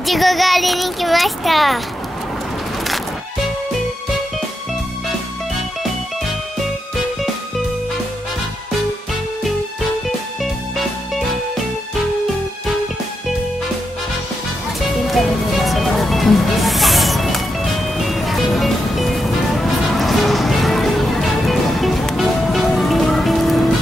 いちご狩りに来ました。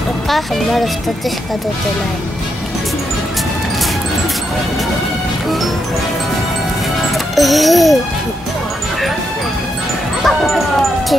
お母さんまだ2つしか取ってない。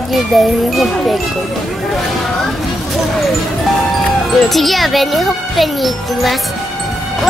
紅ほっぺ行こう次は紅ほっぺに行きますわ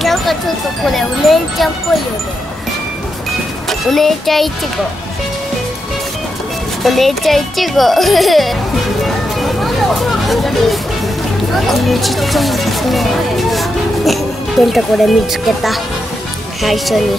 ーなんかちょっとこれお姉ちゃんっぽいよねお姉ちゃんいちごお姉ちゃんいちごこのちっちゃいですね。ンタこれ見つけた。最初に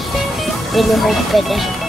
紅ほっぺで。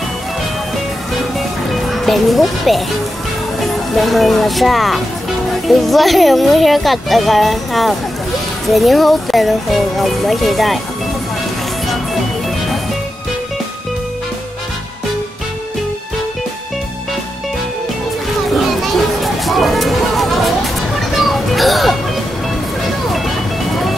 紅ほっぺの方がさ、すごい面白かったからさ、紅ほっぺの方が面白い。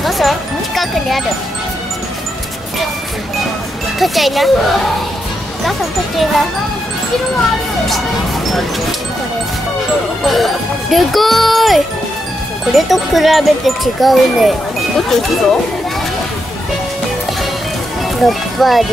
お母さん近くにある。取っちゃいな。お母さん取っちゃいな。これでかい。これと比べて違うね。どっち美味しそうやっぱり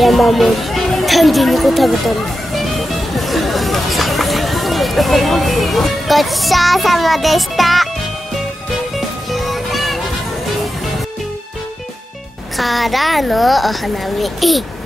山盛り単純に個食べたの。ごちそうさまでした。からのお花見。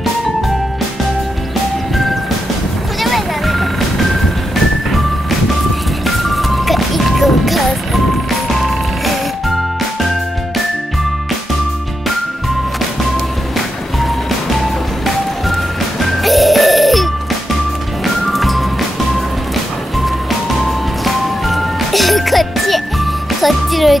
地味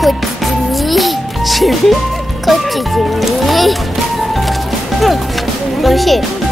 こっち地味。地味？こっち地味。うん美味しい